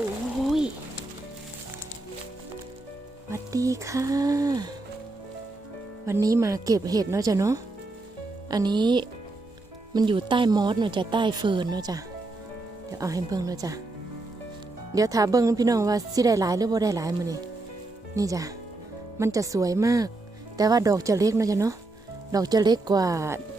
โอ้ยสวัสดีค่ะ วันนี้มาเก็บเห็ดเนาะจ้ะเนาะ อันนี้มันอยู่ใต้มอสเนาะจ้ะใต้เฟิร์นเนาะจ้ะ เดี๋ยวเอาให้เบิ่งเนาะจ้ะ เดี๋ยวถาเบิ่งพี่น้องว่าสิได้หลายหรือบ่ได้หลายมื้อนี้นี่จ้ะ มันจะสวยมาก แต่ว่าดอกจะเล็กเนาะจ้ะเนาะ ดอกจะเล็กกว่า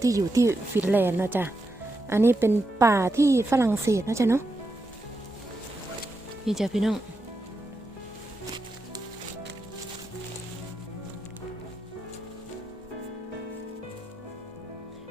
ที่อยู่ที่ฟินแลนด์เนาะจ้ะ อันนี้เป็นป่าที่ฝรั่งเศสเนาะจ้ะเนาะ นี่จ้ะพี่น้อง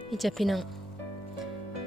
นี่จ้ะพี่น้อง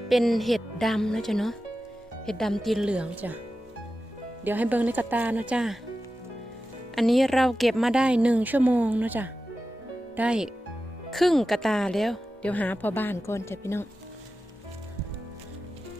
เป็นเห็ดดำนะจ๊ะเนาะ เห็ดดำตีนเหลืองจ้ะ เดี๋ยวให้เบิ้งในกระตาเนาะจ้าอันนี้เราเก็บมาได้หนึ่งชั่วโมงเนาะจ้ะ ได้ครึ่งกระตาแล้ว เดี๋ยวหาพอบ้านก่อนจ้ะพี่น้อง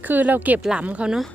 คือเราเก็บหลำเขาเนาะ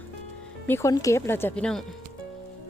มีคนเก็บแล้วจ้ะพี่น้อง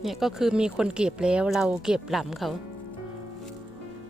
เนี่ยก็คือมีคนเก็บแล้วเราเก็บหลำเขา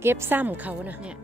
เก็บซ้ำเขานะเนี่ย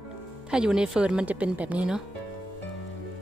ถ้าอยู่ในเฟิร์นมันจะเป็นแบบนี้เนาะ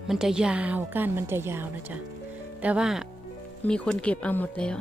มันจะยาวก้านมันจะยาวนะจ๊ะแต่ว่ามีคนเก็บเอาหมดแล้ว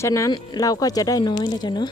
ฉะนั้นเราก็จะได้น้อยนะจ๊ะเนาะ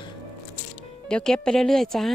เดี๋ยวเก็บไปเรื่อยๆจ้า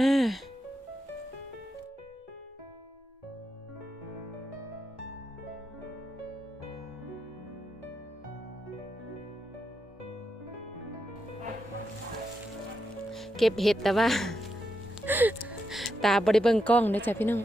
เก็บเห็ดแต่ว่า ตาบริเบิงกล้องนะจ๊ะพี่น้อง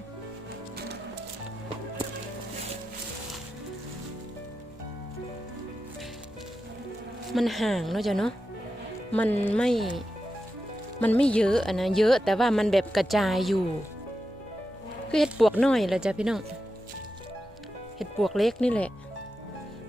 มันห่างเนาะจ้ะเนาะมันไม่มันไม่เยอะอะนะเยอะแต่ว่ามันแบบกระจายอยู่คือเห็ดปวกน้อยละจ้ะพี่น้องเห็ดปวกเล็กนี่แหละ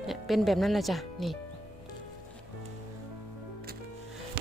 เนี่ยเป็นแบบนั้นละจ้ะนี่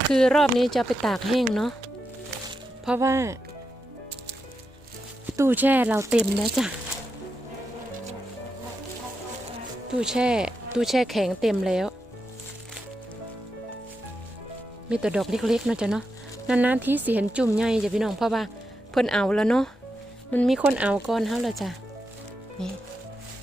คือรอบนี้จะไปตากแห้งเนาะเพราะว่า ตู้แช่เราเต็มแล้วจ้ะตู้แช่ตู้แช่แข็งเต็มแล้ว มีแต่ดอกเล็กๆเนาะจ้ะเนาะนานๆที่สิเห็นจุ่มใหญ่จ้ะพี่น้องเพราะว่าเพิ่นเอาแล้วเนาะมันมีคนเอาก่อนเฮาแล้วจ้ะนี่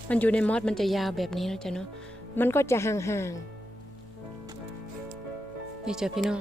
มันอยู่ในมอสมันจะยาวแบบนี้นะจ้ะเนาะมันก็จะห่างๆ นี่จ้ะพี่น้อง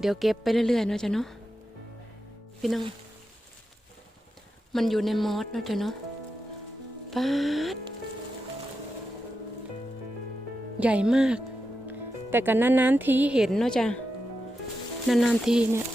เดี๋ยวเก็บไปเรื่อยๆเนาะจ้ะเนาะ พี่น้อง มันอยู่ในมอสเนาะจ้ะเนาะปาด ใหญ่มาก แต่กันนานๆทีเห็นเนาะจ้ะ นานๆทีเนี่ย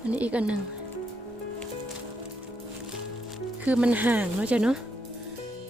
อันนี้อีกอันหนึ่ง คือมันห่างเนาะจ้ะเนาะ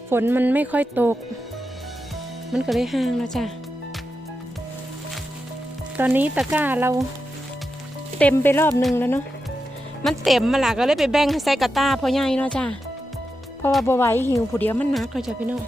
ฝนมันไม่ค่อยตก มันก็เลยห่างเนาะจ้ะ ตอนนี้ตะกร้าเราเต็มไปรอบหนึ่งแล้วเนาะ มันเต็มมาละก็เลยไปแบ่งให้ใส่กระตาพอใหญ่เนาะจ้ะเพราะว่าบวไหวหิวผู้เดียวมันนักเนาจ้ะพี่น้อง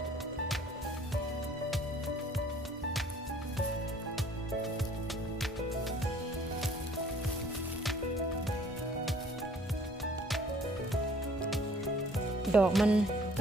ดอกมัน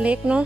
เล็กเนาะ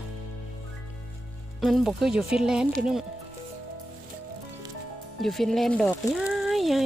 มันบอกคืออยู่ฟินแลนด์พี่น้อง อยู่ฟินแลนด์ดอกใหญ่ ใหญ่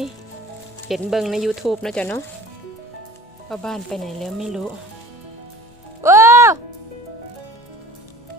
เห็นเบิงใน YouTube นะจ๊ะเนาะพ่อบ้านไปไหนแล้วไม่รู้โอ้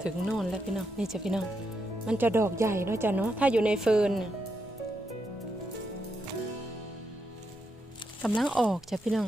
ถึงโน่นแล้วพี่น้องนี่จ้ะพี่น้องมันจะดอกใหญ่เนาะจ๊ะเนาะถ้าอยู่ในเฟิร์นน่ะกำลังออกจ้ะพี่น้อง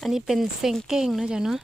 อันนี้เป็นเซงเก้งนะจ๊ะเนาะ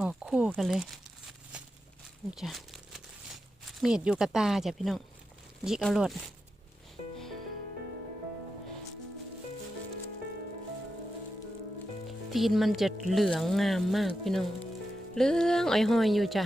ออกคู่กันเลยนี่จ้ะมีดอยู่กับตาจ้ะพี่น้องยิกเอาโลด ตีนมันจะเหลืองงามมากพี่น้องเหลืองอ้อยหอยอยู่จ้ะ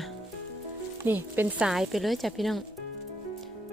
นี่เป็นสายไปเลยจ้ะพี่น้อง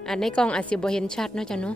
อันในกล้องอาจสิบ่เห็นชัดเนาะจ้ะเนาะ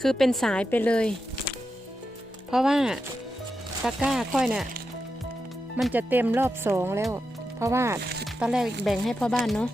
คือเป็นสายไปเลย เพราะว่าตะกร้าค่อยเนี่ยมันจะเต็มรอบสองแล้ว เพราะว่าตอนแรกแบ่งให้พ่อบ้านเนาะ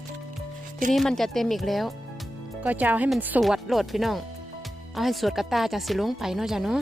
ทีนี้มันจะเต็มอีกแล้ว ก็จะเอาให้มันสวดโหลดพี่น้อง เอาให้สวดกระตาจากสิลงไปเนาะจ้ะเนาะ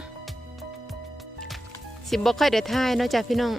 สิบ่ค่อยได้ท่ายเนาะจ้ะพี่น้อง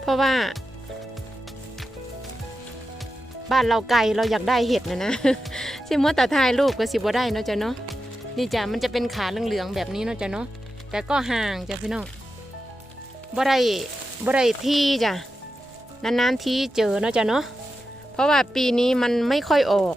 เพราะว่า บ้านเราไกลเราอยากได้เห็ดนะนะ สิมัวแต่ถ่ายรูปก็สิบ่ได้เนาะจ้ะเนาะนี่จ้ะมันจะเป็นขาเหลืองๆแบบนี้เนาะจ้ะเนาะแต่ก็ห่างจ้ะพี่น้องบ่ได้บ่ได้ที่จ้ะนานๆที่เจอเนาะจ้ะเนาะเพราะว่าปีนี้มันไม่ค่อยออก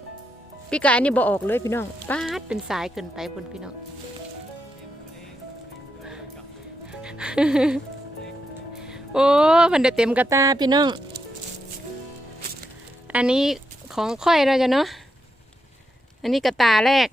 ปีกายนี่บ่ออกเลยพี่น้องป้าดเป็นสายเกินไปพุ่นพี่น้อง โอ้มันได้เต็มกระตาพี่น้อง อันนี้ของค่อยเราจะเนาะ อันนี้กระตาแรก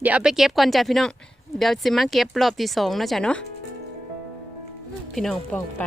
เดี๋ยวเอาไปเก็บก่อนจ้ะพี่น้อง เดี๋ยวสิมาเก็บรอบที่สองนะจ้ะเนาะ พี่น้องปองไป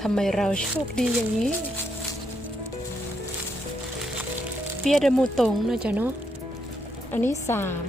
ทำไมเราโชคดีอย่างนี้ เปียดมูตงนะจ้ะเนาะ อันนี้สาม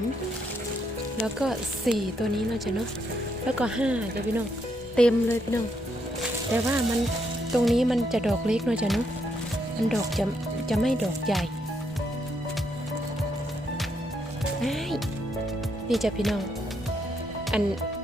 แล้วก็สี่ตัวนี้นะจ้ะเนาะ แล้วก็ห้าจ้ะพี่น้อง เต็มเลยพี่น้อง แต่ว่ามันตรงนี้มันจะดอกเล็กเนาะจ้ะเนาะมันดอกจะจะไม่ดอกใหญ่ไอ้นี่จ้ะพี่น้อง อัน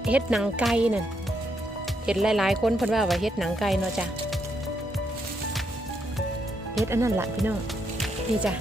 เฮ็ดหนังไก่นั่นเห็นหลายๆคนพิ่นว่าว่าเฮ็ดหนังไก่เนาะจ้ะเฮ็ดอันนั้นละพี่น้องนี่จ้ะ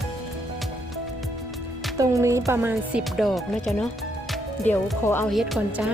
ตรงนี้ประมาณ 10 ดอกเนาะจ้ะเนาะเดี๋ยวขอเอาเฮ็ดก่อนจ้า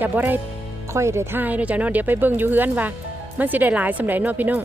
จะบ่ได้ค่อยได้ทายเนาะจ้ะเนาะเดี๋ยวไปเบิ่งอยู่เฮือนว่า มันสิได้หลายสำหรับเนาะพี่น้อง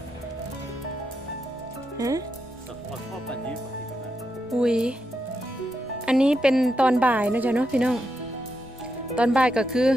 ฮะอุ้ยอันนี้เป็นตอนบ่ายเนาะจ้ะเนาะพี่น้อง ตอนบ่ายก็คือ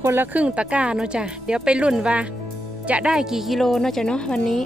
คนละครึ่งตะกร้าเนาะจ้ะเดี๋ยวไปรุ่นว่า จะได้กี่กิโลเนาะจ้ะเนาะวันนี้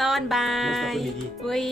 ตอนบ่า Moi, ย cet après-midi. อุ้ย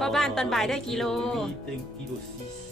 Pas ban, ton bail de kilo. 1 kg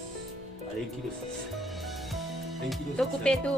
6. Allez, 1 kg 6. 1 kg 6. ตัวกูเปตู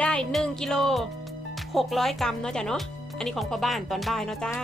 ได้หนึ่งกิโลหกร้อยกรัมเนาะจ้ะเนาะอันนี้ของพ่อบ้านตอนบ่ายเนาะจ้า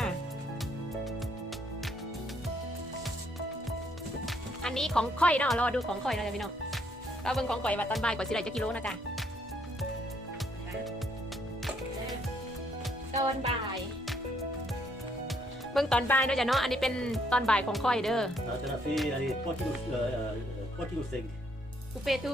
อันนี้ของค่อยเนาะรอดูของค่อยเนาะจ้ะพี่น้องเราเบิ่งของค่อยว่าตอนบ่ายกว่าสิได้จะกิโลนะจ้ะตอนบ่าย เบิ่งตอนบ่ายเนาะจ้ะเนาะอันนี้เป็นตอนบ่ายของค่อยเด้อ Ah, t'en as fait allez, 3 kg, euh, 3 kg 5. กูเปตู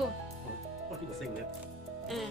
3 kg 5 net. เออ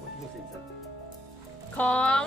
3 kg 5 ça. ของ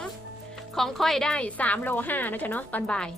ของค่อยได้สามโลห้านะจ๊ะเนาะตอนบ่าย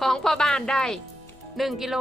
ของพ่อบ้านได้หนึ่งกิโล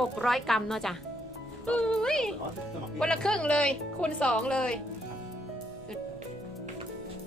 หกร้อยกรัมเนาะจ้ะอุ้ย Ah, c'est ça marqué. คนละครึ่งเลยคูณสองเลย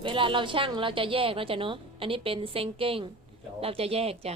เวลาเราช่างเราจะแยกนะจ๊ะเนาะอันนี้เป็นเซงเก้ง เราจะแยกจ้ะ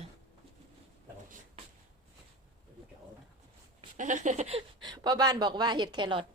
พ่อบ้านบอกว่าเห็ดแครอท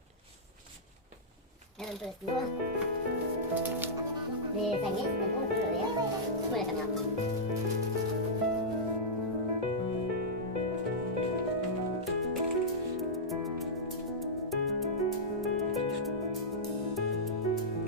Era un poco de sangre, me puedo rodear. Puede sacar.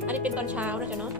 อันนี้เป็นตอนเช้านะจ๊ะเนาะ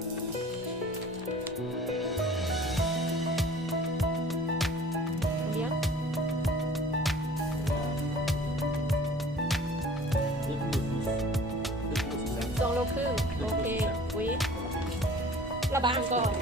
ระบางก่อน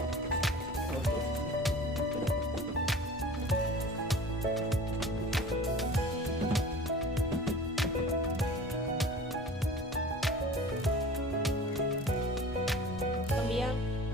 Combien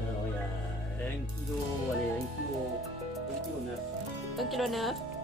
Alors, il y a 1 kg, allez, 1 kg, 1 kg 9. 1 kilo neuf Ok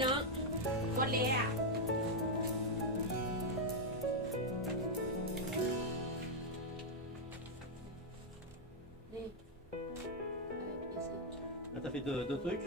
พี่น้องหมดเลยอะนี่ Là, t'as fait deux, deux trucs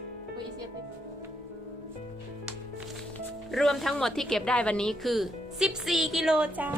รวมทั้งหมดที่เก็บได้วันนี้คือ 14 กิโลจ้า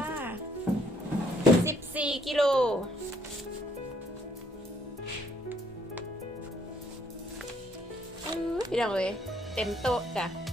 14 กิโล อื้อพี่น้องเอ้ยเต็มโต๊ะจ้ะ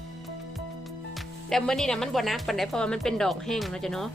แต่เมื่อนี้นะมันบนักปันไดเพราะว่ามันเป็นดอกแห้งเนาะจ้ะเนาะ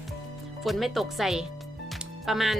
ฝนไม่ตกใส่ ประมาณ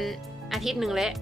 อาทิตย์หนึ่งแล้ว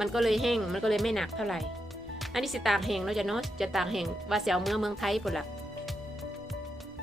มันก็เลยแห้งมันก็เลยไม่หนักเท่าไหร่ อันนี้สิตากแห้งเนาะจ้ะเนาะจะตากแห้งว่าเสียวเมืองเมืองไทยปุ่นละ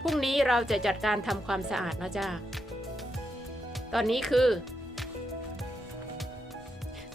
พรุ่งนี้เราจะจัดการทำความสะอาดเนาะจ้าตอนนี้คือ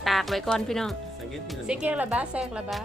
ตากไว้ก่อนพี่น้อง Ça guette, finalement. ซิเก้งละบ้าแซกละบ้า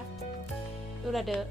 ดูละเด้อ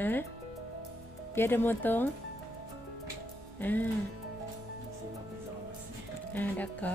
ฮะ เปียดโมตงอ่าอ่าดักก็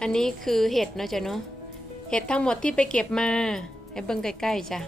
อันนี้คือเห็ดเนาะจ้ะเนาะเห็ดทั้งหมดที่ไปเก็บมาให้เบิ่งใกล้ๆจ้ะ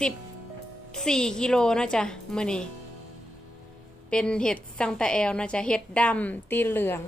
สิบสี่กิโลนะจ๊ะมื่อนี้เป็นเห็ดซังตาแอลนะจ๊ะเห็ดดำตีเหลือง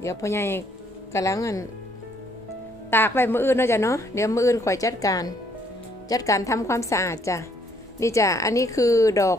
เดี๋ยวพ่อใหญ่กำลังอัน ตากไว้มืออื่นเนาะจ้ะเนาะเดี๋ยวมืออื่นข่อยจัดการ จัดการทำความสะอาดจ้ะนี่จ้ะอันนี้คือดอก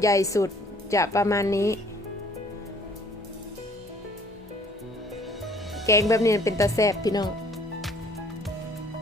ใหญ่สุดจะประมาณนี้ แกงแบบนี้เป็นตาแซบพี่น้อง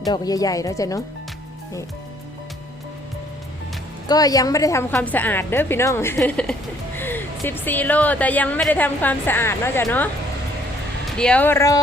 ดอกใหญ่ๆแล้วจ้ะเนาะนี่ก็ยังไม่ได้ทำความสะอาดเด้อพี่น้อง 14 โลแต่ยังไม่ได้ทำความสะอาดเนาะจ้ะเนาะเดี๋ยวรอ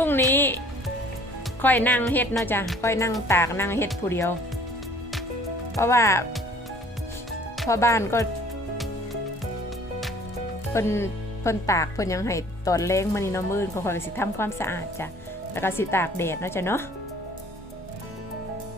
รุ่งนี้ ค่อยนั่งเฮ็ดเนาะจ้ะค่อยนั่งตากนั่งเฮ็ดผู้เดียว เพราะว่าพ่อบ้านก็เพิ่นเพิ่นตากเพิ่นยังให้ตอนแรงมานี่เนาะมื้ออนเขาคอยสิทำความสะอาดจ้ะแล้วก็สิตากแดดเนาะจ้ะเนาะ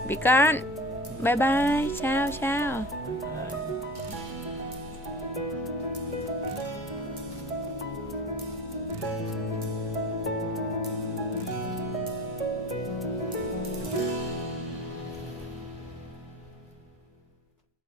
บิกอนบายบายเช้าเช้า